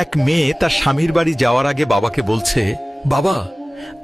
এক মেয়ে তার স্বামীর বাড়ি যাওয়ার আগে বাবাকে বলছে, বাবা,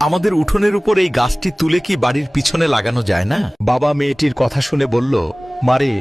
আমাদের উঠোনের উপর এই গাছটি তুলে কি বাড়ির পিছনে লাগানো যায় না? বাবা মেয়েটির কথা শুনে বলল, মারে,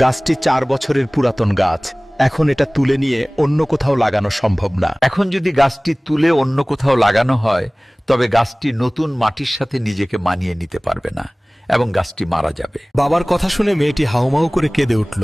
গাছটি চার বছরের পুরাতন গাছ। এখন এটা তুলে নিয়ে অন্য কোথাও লাগানো সম্ভব না। এখন যদি গাছটি তুলে অন্য কোথাও লাগানো হয়, তবে গাছটি নতুন মাটির সাথে নিজেকে মানিয়ে নিতে পারবে না এবং গাছটি মারা যাবে। বাবার কথা শুনে মেয়েটি হাউমাউ করে কেঁদে উঠল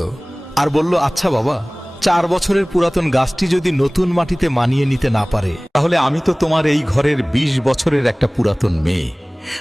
আর বলল আচ্ছা বাবা চার বছরের পুরাতন গাছটি যদি নতুন মাটিতে মানিয়ে নিতে না পারে, তাহলে আমি তো তোমার এই ঘরের ২০ বছরের একটা পুরাতন মেয়ে।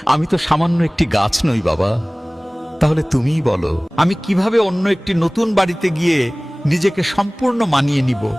আমি তো সামান্য একটি গাছ নই, বাবা। তাহলে তুমিই বলো, আমি কীভাবে অন্য একটি নতুন বাড়িতে গিয়ে নিজেকে সম্পূর্ণ মানিয়ে নিব?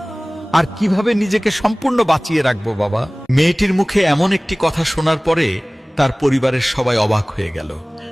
আর কীভাবে নিজেকে সম্পূর্ণ বাঁচিয়ে রাখব, বাবা? মেয়েটির মুখে এমন একটি কথা শোনার পরে তার পরিবারের সবাই অবাক হয়ে গেল।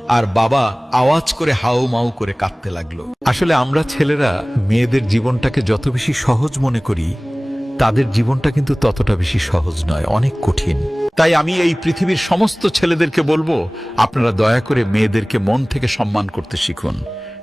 আর বাবা আওয়াজ করে হাউ মাউ করে কাঁদতে লাগল। আসলে আমরা ছেলেরা মেয়েদের জীবনটাকে যত বেশি সহজ মনে করি, তাদের জীবনটা কিন্তু ততটা বেশি সহজ নয়, অনেক কঠিন। তাই আমি এই পৃথিবীর সমস্ত ছেলেদেরকে বলব, আপনারা দয়া করে মেয়েদেরকে মন থেকে সম্মান করতে শিখুন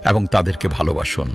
এবং তাদেরকে ভালোবাসুন।